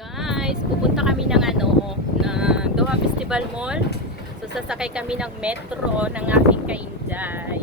Guys, pupunta kami ng ano, ng Doha Festival Mall. So sasakay kami ng metro ng aking kainday.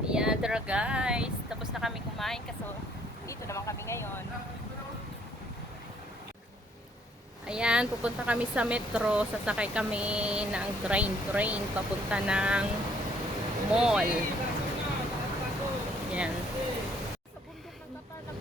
Ayan, tara guys. Tapos na kami kumain kaso dito naman kami ngayon. Ayan, pupunta kami sa metro. Sasakay kami ng train, train papunta ng mall. Ayan.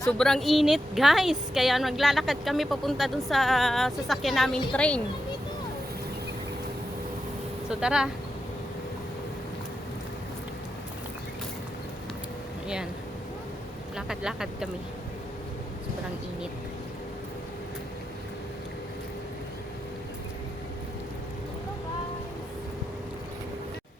Sobrang init, guys. Kaya naglalakad kami papunta dun sa sasakyan naming train. So tara. Ayan. Lakad-lakad kami. Sobrang init.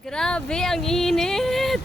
Grabe, ang init!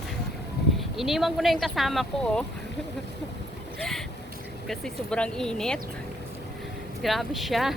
Iniwan ko na yung kasama ko, oh. Kasi sobrang init. Grabe siya.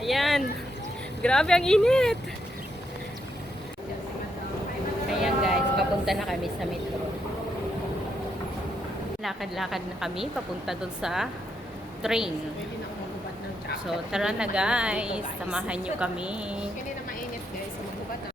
Ayan. Grabe ang init. Ayan guys, papunta na kami sa metro. Lakad-lakad na kami papunta doon sa train. So, tara na guys. Samahan nyo kami. Kanina mainit guys, magubat na.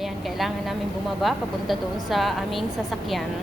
Ayan, kailangan namin bumaba papunta doon sa aming sasakyan.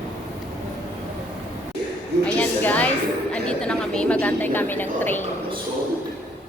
Ayan guys, andito na kami. Magantay kami ng train.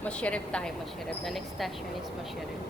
Masyerep tayo, Masyerep. The next station is Masyerep.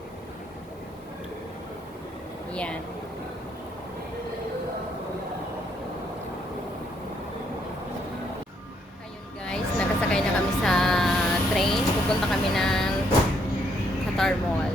Ayan. Ayun guys, nakasakay na kami sa train. Pupunta kami ng Qatar Mall.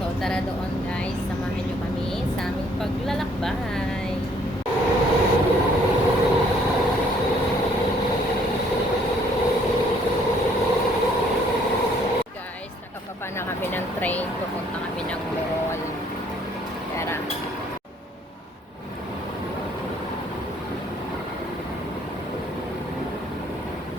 So tara doon guys, samahan nyo kami sa aming paglalakbay.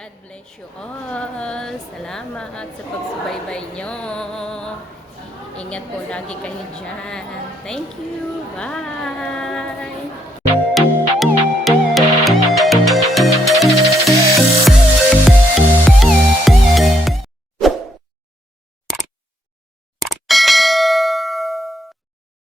God bless you all. Salamat sa pagsubaybay nyo. Ingat po lagi kayo dyan. Thank you. Bye.